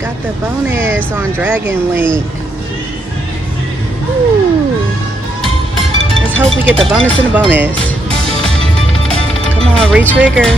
Got the bonus on Dragon Link. Let's hope we get the bonus and the bonus. Come on, retrigger.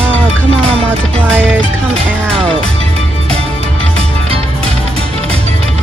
Oh, come on, multipliers. Come out.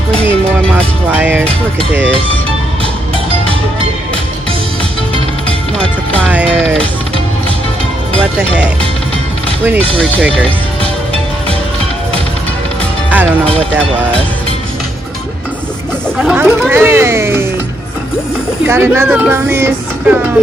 We need more multipliers. Look at this. Multipliers. What the heck? We need some retriggers. I don't know what that was. Okay. Got another bonus from.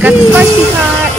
Got the spicy pot.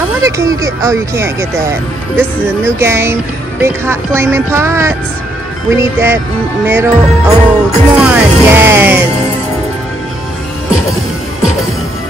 I wonder, can you get? Oh, you can't get that. This is a new game. Big hot flaming pots. We need that middle. Oh, come on. Yes.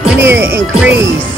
We need to increase.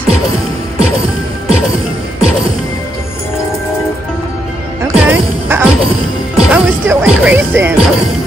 Okay. Uh-oh. Oh, it's still increasing. Okay.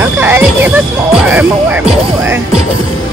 Okay, give us more, more, more.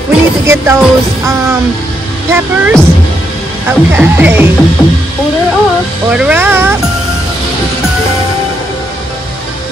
We need to get those um peppers. Okay. Order up. Order up.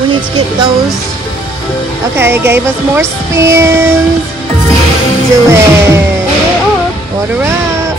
We need to get those. Okay, it gave us more spins. Do it. Order up. Order up.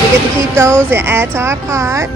We get to keep those and add to our pot.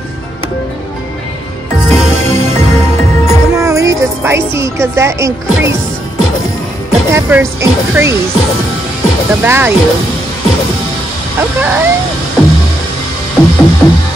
Come on, we need the spicy because that increase. The peppers increase the value. Okay.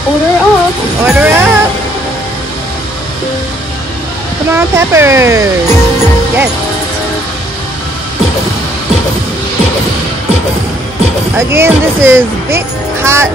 Order up. Order up. Come on, peppers. Yes. Again, this is Big Hot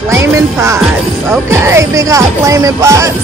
Flaming Pots. Okay, Big Hot Flaming Pots.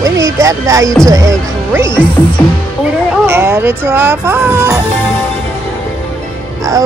We need that value to increase. Order up. Add it to our pot.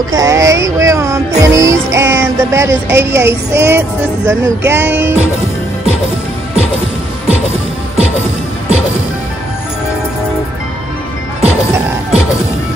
Okay, we're on pennies and the bet is 88 cents. This is a new game.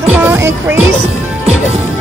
Come on, increase.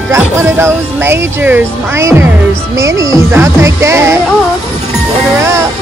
Drop one of those majors, minors, minis. I'll take that. Order up.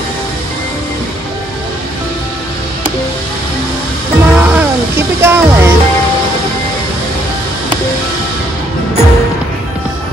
Come on, keep it going.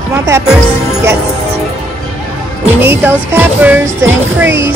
Come on, peppers. Yes. We need those peppers to increase.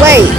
Wait,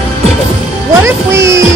what if we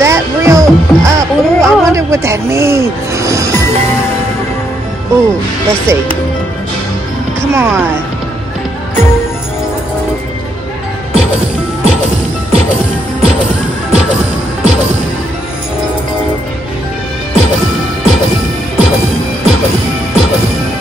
that real up? Ooh, I wonder what that means. Ooh, let's see. Come on.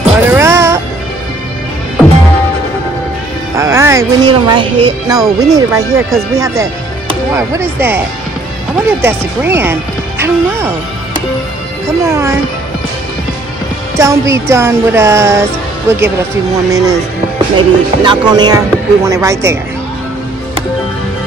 Order up. All right, we need them right here. No, we need it right here because we have that. What is that? I wonder if that's a grand. I don't know. Come on. Don't be done with us. We'll give it a few more minutes. Maybe knock on there. We want it right there.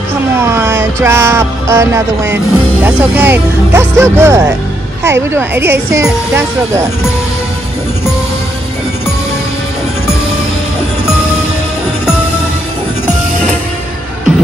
Come on, drop another one. That's okay. That's still good. Hey, we're doing 88 cents. That's real good.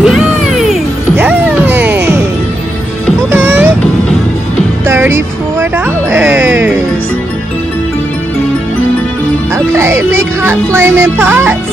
Yay! colors. Okay, big hot flaming pots.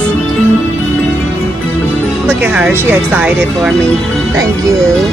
Look at her, she excited for me. Thank you.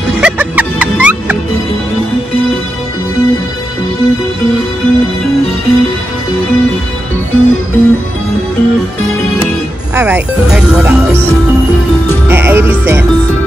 All right, $34.80.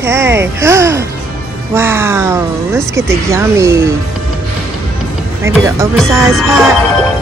Okay. wow. Let's get the yummy. Maybe the oversized pot.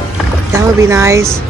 That would be nice.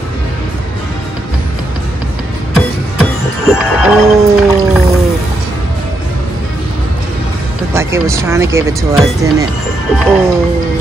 Oh. Looked like it was trying to give it to us, didn't it? Oh.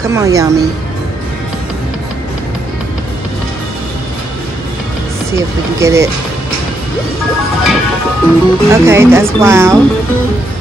Come on, yummy. see if we can get it. Okay, that's wild.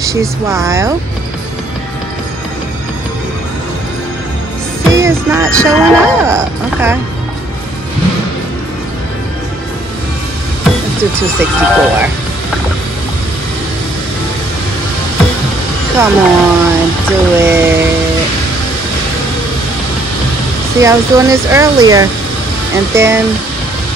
She's wild. C is not showing up. Okay. Let's do 264. Come on, do it. See, I was doing this earlier, and then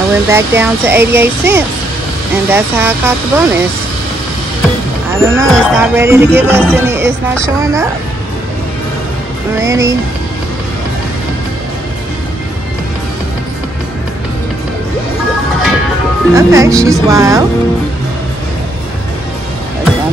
I went back down to 88 cents, and that's how I caught the bonus. I don't know, it's not ready to give us any, it's not showing up. Or any. Okay, she's wild.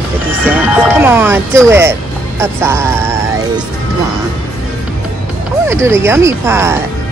50 cents. Come on, do it. Upsize. Come on. I want to do the yummy pot.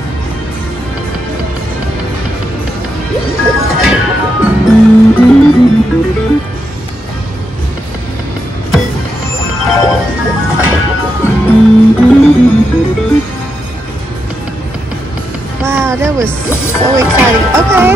Wow, that was so exciting. Okay.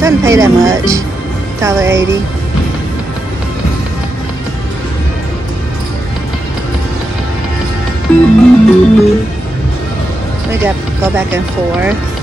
Doesn't pay that much. $1.80. We got go back and forth.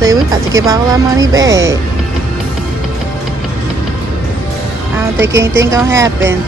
See, we got to give all our money back. I don't think anything gonna happen.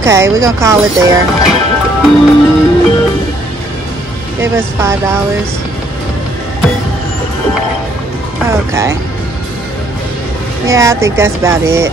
Okay, we're gonna call it there. Give us five dollars. Okay. Yeah, I think that's about it.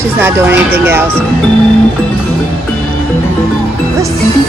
She's not doing anything else.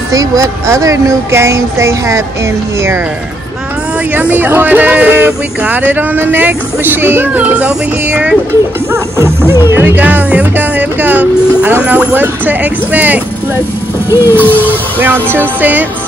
See what other new games they have in here. Oh, yummy order. We got it on the next machine. We was over here. Here we go, here we go, here we go. I don't know what to expect. Let's eat. We're on two cents.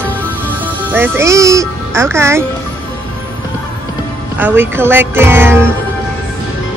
Let's eat. Okay. Are we collecting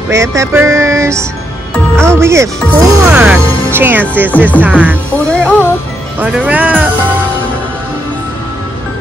Red peppers. Oh, we get four chances this time. Order up. Order up.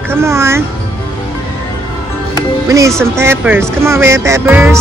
Come on. We need some peppers. Come on, red peppers.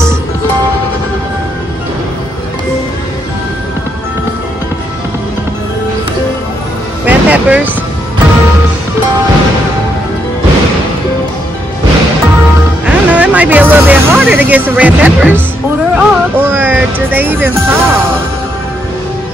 Red peppers. I don't know, it might be a little bit harder to get some red peppers. Order up. Or do they even fall?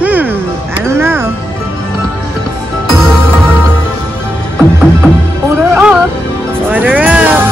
Hmm, I don't know. Order up.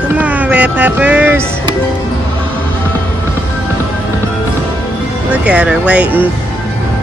Come on, red peppers. Look at her waiting.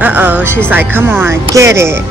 Uh-oh, she's like, come on, get it.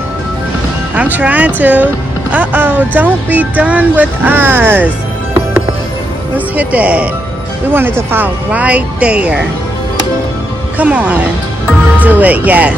I'm trying to. Uh-oh, don't be done with us. Let's hit that. We want it to fall right there. Come on. Do it, yes.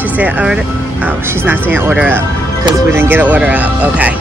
She said order. Oh, she's not saying order up because we didn't get an order up. Okay.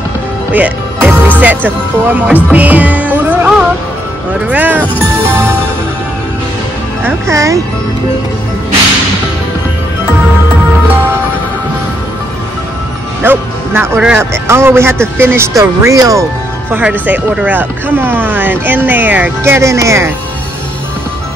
We, if we set to four more spins. Order up. Order up. Okay. Nope, not order up. Oh, we have to finish the reel for her to say order up. Come on, in there. Get in there.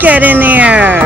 Get in there.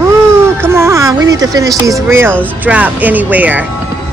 Ooh, come on. We need to finish these reels. Drop anywhere.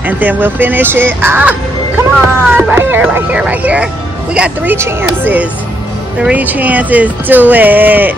And then we'll finish it. Ah, come on. Right here, right here, right here. We got three chances. Three chances. Do it.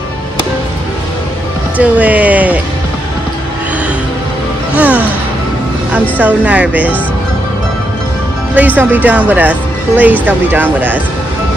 Do it. I'm so nervous. Please don't be done with us. Please don't be done with us.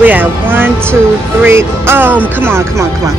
We have one, two, three. Oh, come on, come on, come on.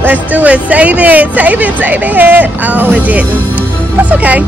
Let's do it. Save it. Save it. Save it. Oh, it didn't. That's okay.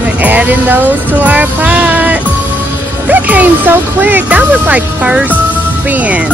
We're adding those to our pot. That came so quick. That was like first spin.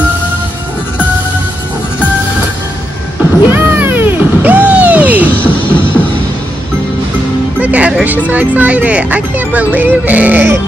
She's so excited. I can't believe it.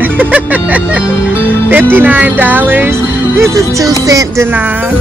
$59. This is two cent denom.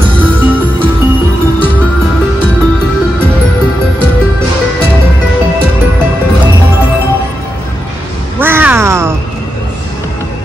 Wow.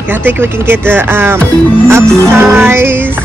Y'all think we can get the um, upsize?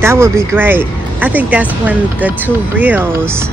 That would be great. I think that's when the two reels.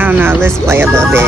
Don't know. Let's play a little bit.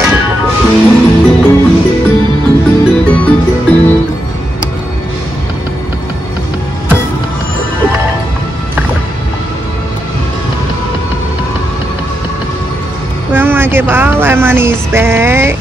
We don't want to give all our monies back.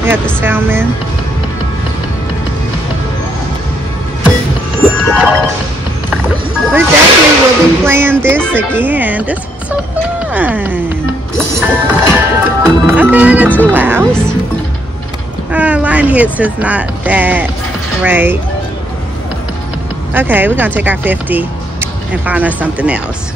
We got the salmon. We definitely will be playing this again. This was so fun. Okay, I got two. Uh, line hits is not that great. Okay, we're gonna take our 50 and find us something else.